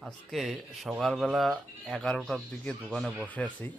আজকে সকালবেলা এগারোটার দিকে দোকানে বসে আছি।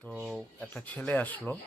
তো একটা ছেলে আসলো।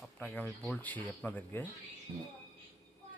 আপনাকে আমি বলছি আপনাদেরকে।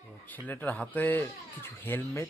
তো ছেলেটার হাতে কিছু হেলমেট।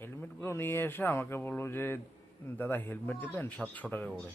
হেলমেটগুলো নিয়ে এসে আমাকে বলল যে, দাদা, হেলমেট দেবেন সাতশো টাকা করে?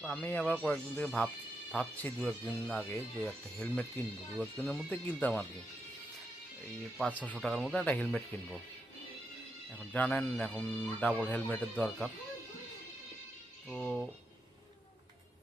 তো আমি আবার কয়েকদিন থেকে ভাব, ভাবছি দু একদিন আগে যে একটা হেলমেট কিনবো। দু একদিনের মধ্যে কিনতাম আর কি। এই পাঁচ ছশো টাকার মধ্যে একটা হেলমেট কিনবো। এখন জানেন, এখন ডাবল হেলমেটের দরকার। তো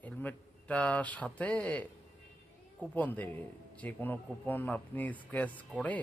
হেলমেটটার সাথে কুপন দেবে। যে কোনো কুপন আপনি স্ক্র্যাচ করে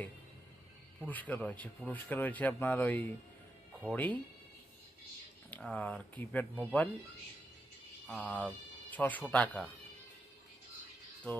পুরস্কার রয়েছে। পুরস্কার রয়েছে আপনার ওই ঘড়ি আর কিপ্যাড মোবাইল আর ছশো টাকা। তো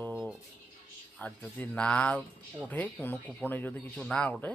আর যদি না ওঠে, কোনো কুপনে যদি কিছু না ওঠে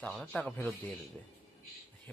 তাহলে টাকা ফেরত দিয়ে দেবে।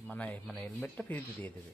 মানে মানে হেলমেটটা ফ্রিতে দিয়ে দেবে।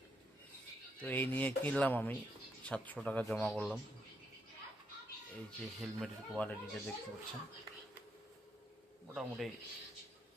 তো এই নিয়ে কিনলাম আমি, সাতশো টাকা জমা করলাম। এই যে হেলমেটের কোয়ালিটিটা দেখতে পাচ্ছেন। মোটামুটি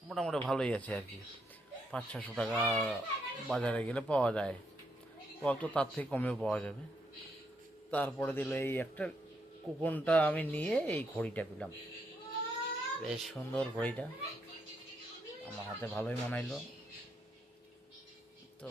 মোটামুটি ভালোই আছে আর কি। পাঁচ ছশো টাকা বাজারে গেলে পাওয়া যায়। তো তার থেকে কমেও পাওয়া যাবে। তারপরে দিল এই একটা কুপনটা আমি নিয়ে এই ঘড়িটা পেলাম। বেশ সুন্দর ঘড়িটা। আমার হাতে ভালোই মানাইলো। তো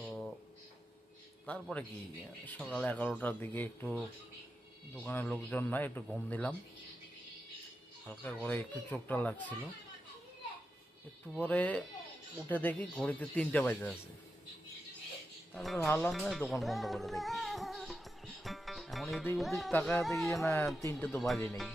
তারপরে কি, সকাল এগারোটার দিকে একটু দোকানের লোকজন নয় একটু ঘুম দিলাম। হালকা করে একটু চোখটা লাগছিল। একটু পরে উঠে দেখি ঘড়িতে তিনটে বাজে আছে। তারপরে ভাবলাম না দোকান বন্ধ করে দেখি। এখন এদিক ওদিক তাকায় দেখি যে, না, তিনটে তো বাজে নেই।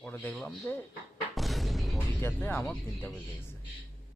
পরে দেখলাম যে দুইটাতে আমার তিনটা বেজে গেছে।